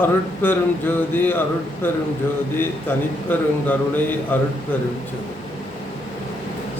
அருட்பெரும் ஜோதி அருட்பெரும் ஜோதி தனிப்பெருங்கருளை அருட்பெரும் ஜோதி.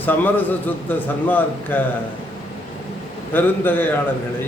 சமரச சுத்த சன்மார்க்க பெருந்தகையாளர்களை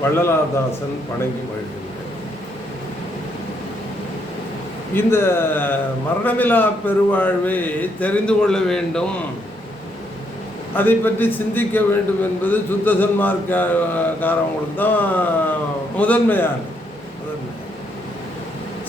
வள்ளலாதாசன் வணங்கி மகிழ்கின்றேன் இந்த மரணமிலா பெருவாழ்வை தெரிந்து கொள்ள வேண்டும். அதை பற்றி சிந்திக்க வேண்டும் என்பது சுத்த சன்மார்க்காரவங்களுக்கு தான் முதன்மையானது.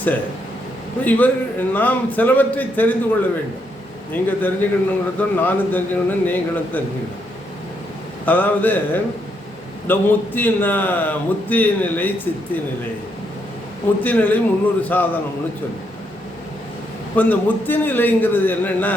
சரி. இவர் நாம் சிலவற்றை தெரிந்து கொள்ள வேண்டும். நீங்கள் தெரிஞ்சுக்கணுங்கிறதோ நானும் தெரிஞ்சுக்கணும் நீங்களும் தெரிஞ்சுக்கணும். அதாவது இந்த முத்தின்னா முத்தி நிலை சித்தி நிலை முத்தி நிலை முன்னூறு சாதனம்னு சொல்லி இப்போ இந்த முத்தி நிலைங்கிறது என்னென்னா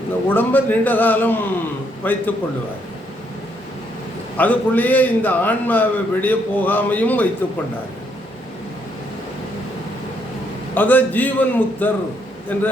இந்த உடம்பை நீண்ட காலம் வைத்து கொள்ளுவார். அதுக்குள்ளேயே இந்த ஆன்மாவை வெளியே போகாமையும் வைத்து கொண்டார்கள் அத ஜீவன் முத்தர் என்ற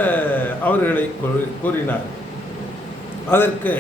அவர்களை கூறினார். அதற்கு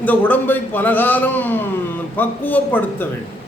இந்த உடம்பை பலகாலம் பக்குவப்படுத்த வேண்டும்.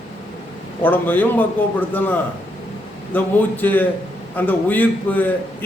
உடம்பையும் பக்குவப்படுத்தணும் இந்த மூச்சு அந்த உயிர்ப்பு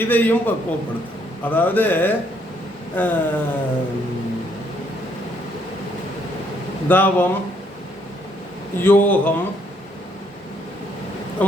இதையும் பக்குவப்படுத்தணும். அதாவது தவம் யோகம்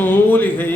மூலிகை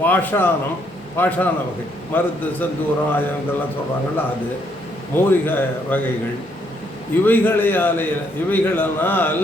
பாஷாணம் பாஷாண வகை. மருத்து செந்தூரம் ஆயம் இதெல்லாம் அது மூலிகை வகைகள். இவைகளையாலே இவைகளனால்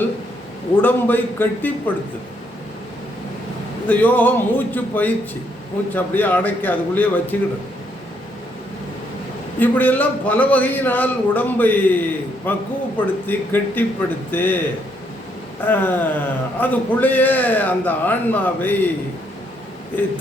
உடம்பை கட்டிப்படுத்துது. இந்த யோகம் மூச்சு பயிற்சி. மூச்சு அப்படியே அடைக்கி அதுக்குள்ளேயே வச்சுக்கிட்டு இப்படியெல்லாம் பல வகையினால் உடம்பை பக்குவப்படுத்தி கெட்டிப்படுத்தி அதுக்குள்ளேயே அந்த ஆன்மாவை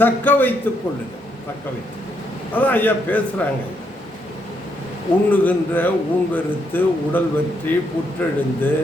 தக்க வைத்துக் கொள்ளுங்கள். தக்க வைத்து அதான் ஐயா பேசுகிறாங்க உண்ணுகின்ற ஊன்பெருத்து உடல் வற்றி புற்றெழுந்து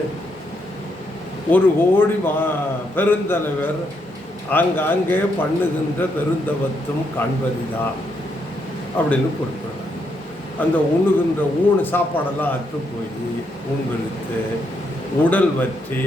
ஒரு கோடி மா பெருந்தலைவர் அங்கங்கே பண்ணுகின்ற பெருந்தவத்தும் காண்பதுதான் அப்படின்னு குறிப்பிடுறாங்க. அந்த உண்ணுகின்ற ஊனு சாப்பாடெல்லாம் அற்று போய் உண்பெடுத்து உடல் வற்றி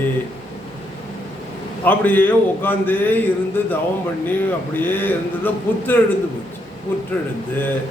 அப்படியே உட்காந்தே இருந்து தவம் பண்ணி அப்படியே இருந்தது புற்று எழுந்து போச்சு. புத்தெழுந்து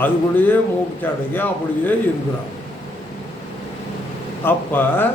அதுக்குள்ளேயே மூச்சு அடங்கி அப்படியே இருக்கிறாங்க அப்போ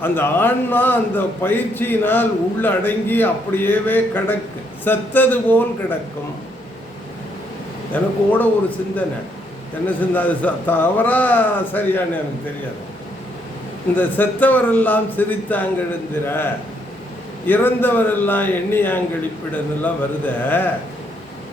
அந்த ஆன்மா அந்த பயிற்சியினால் உள்ள அடங்கி அப்படியேவே கிடக்கு. செத்தது போல் கிடக்கும். எனக்கு கூட ஒரு சிந்தனை. என்ன சிந்தனை? அது ச- தவறா சரியான்னு எனக்கு தெரியாது. இந்த செத்தவரெல்லாம் சிரித்தாங்கெழுந்திர இறந்தவரெல்லாம் எண்ணியாங்கழிப்பிடனெல்லாம் வருத.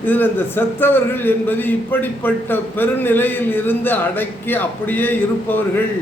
இதில் இந்த செத்தவர்கள் என்பது இப்படிப்பட்ட பெருநிலையில் இருந்து அடக்கி அப்படியே இருப்பவர்கள்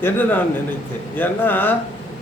என்று நான் நினைத்தேன். ஏன்னா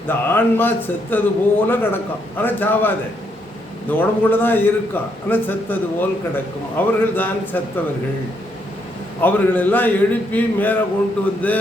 இந்த ஆன்மா செத்தது போல கிடக்கும். ஆனால் சாவாதே. இந்த உடம்புக்குள்ள தான் இருக்கும் ஆனால் செத்தது போல் கிடக்கும். அவர்கள் தான் செத்தவர்கள். அவர்களெல்லாம் எழுப்பி மேலே கொண்டு வந்து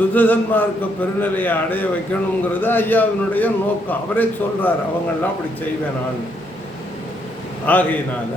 சுத்தசன்மார்க்க பெருநிலையை அடைய வைக்கணுங்கிறது ஐயாவினுடைய நோக்கம். அவரே சொல்றார் அவங்கெல்லாம் அப்படி செய்வேன் நான். ஆகையினால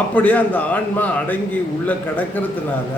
அப்படியே அந்த ஆன்மா அடங்கி உள்ள கிடக்கிறதுனால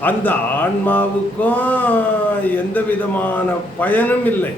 அந்த ஆன்மாவுக்கும் எந்த விதமான பயனும் இல்லை.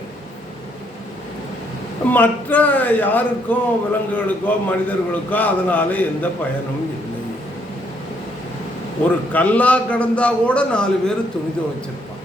மற்ற யாருக்கும் விலங்குகளுக்கோ மனிதர்களுக்கோ அதனால எந்த பயனும் இல்லை. ஒரு கல்லா கடந்தா கூட நாலு பேர் துணி துவைச்சிருப்பான்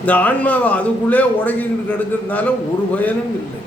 இந்த ஆன்மாவை அதுக்குள்ளே உடைக்கிட்டு கிடக்கிறதுனால ஒரு பயனும் இல்லை.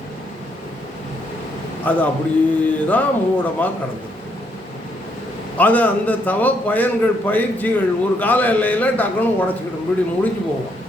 அது அப்படியே தான் மூடமாக கடந்தது அது அந்த தவ பயன்கள் பயிற்சிகள் ஒரு கால எல்லையில் டக்குன்னு உடச்சிக்கிடும். இப்படி முடிஞ்சு போகும்.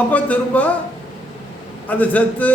அப்போ திரும்ப அந்த செத்து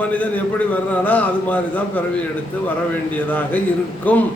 மனிதன் எப்படி வர்றானா அது மாதிரி தான் பிறவி எடுத்து வர வேண்டியதாக இருக்கும்.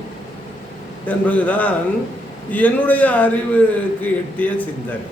என்பதுதான் என்னுடைய அறிவுக்கு எட்டிய சிந்தனை.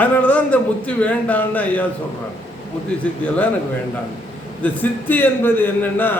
அதனால தான் இந்த புத்தி வேண்டான்னு ஐயா சொல்கிறாங்க புத்தி சித்தியெல்லாம் எனக்கு வேண்டாம். இந்த சித்தி என்பது என்னென்னா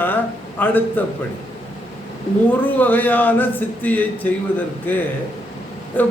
அடுத்தபடி. ஒரு வகையான சித்தியை செய்வதற்கு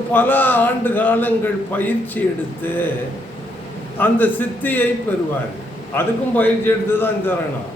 பல ஆண்டு காலங்கள் பயிற்சி எடுத்து அந்த சித்தியை பெறுவார். அதுக்கும் பயிற்சி எடுத்து தான் தரணும்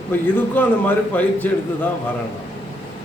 இப்போ இதுக்கும் அந்த மாதிரி பயிற்சி எடுத்து தான் வரணும்.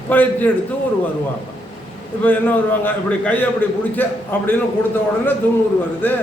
பயிற்சி எடுத்து ஒரு வருவாங்க. இப்போ என்ன வருவாங்க? இப்படி கையை அப்படி பிடிச்ச அப்படின்னு கொடுத்த உடனே தொண்ணூறு வருது.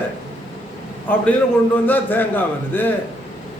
அப்படின்னு கொண்டு வந்தால் தேங்காய் வருது.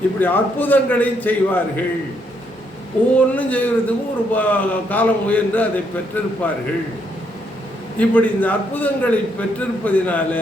இப்படி அற்புதங்களை செய்வார்கள். ஒவ்வொன்றும் செய்கிறதுக்கு ஒரு காலம் முயன்று அதை பெற்றிருப்பார்கள். இப்படி இந்த அற்புதங்களை பெற்றிருப்பதினால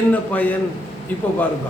என்ன பயன்? இப்போ பாருங்க.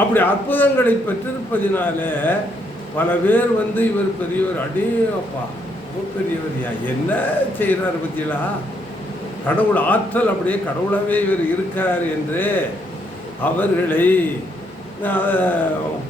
அப்படி அற்புதங்களை பெற்றிருப்பதினால பல பேர் வந்து இவர் பெரியவர் அடே அப்பா பெரியவர் என்ன செய்கிறார் பத்தியலா? கடவுள் ஆற்றல் அப்படியே கடவுளாகவே இவர் இருக்கார் என்று அவர்களை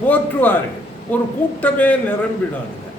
போற்றுவார்கள். ஒரு கூட்டமே நிரம்பிடாதுங்க.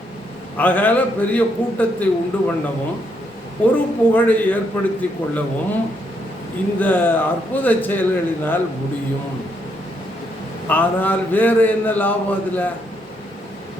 ஆகால பெரிய கூட்டத்தை உண்டு பண்ணவும் ஒரு புகழை ஏற்படுத்தி கொள்ளவும் இந்த அற்புத செயல்களினால் முடியும். ஆனால் வேறு என்ன லாபம் அதில்?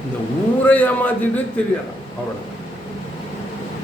இந்த ஊரை ஏமாத்திட்டு தெரியலாம் அவ்வளோதான்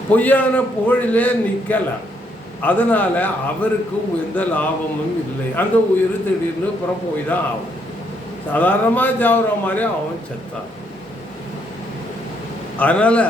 பொய்யான புகழிலே நிற்கலை அதனால் அவருக்கு எந்த லாபமும் இல்லை. அந்த உயிர் திடீர்னு புறம் போய் தான் ஆகும். சாதாரணமாக ஜாவுற மாதிரி அவன் செத்தான். அதனால்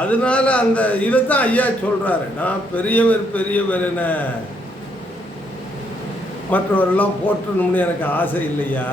அதனால அந்த இதை தான் ஐயா சொல்கிறாரு நான் பெரியவர் பெரியவர் என மற்றவரெல்லாம் போற்றணும்னு எனக்கு ஆசை இல்லையா?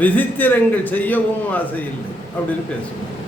விசித்திரங்கள் செய்யவும் ஆசை இல்லை. அப்படின்னு பேசுவேன்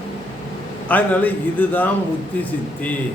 அதனால இதுதான் முத்தி சித்தி.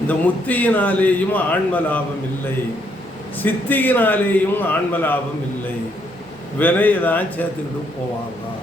இந்த முத்தியினாலேயும் ஆன்ம லாபம் இல்லை. சித்தியினாலேயும் ஆன்ம லாபம் இல்லை. விலையை தான் சேர்த்துக்கிட்டு போவாங்க.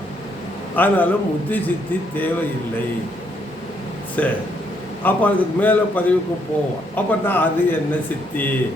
அதனால் முத்தி சித்தி தேவையில்லை. சரி. அப்போ அதுக்கு மேலே பதிவுக்கு போவோம். அப்போ தான் அது என்ன சித்தி?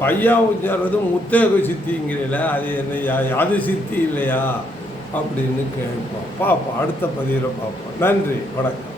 ஐயா உச்சாரது முத்தேக சித்திங்கிறீல அது என்னையா அது சித்தி இல்லையா? அப்படின்னு கேட்போம். பார்ப்போம். அடுத்த பதிவில் பார்ப்போம். நன்றி. வணக்கம்.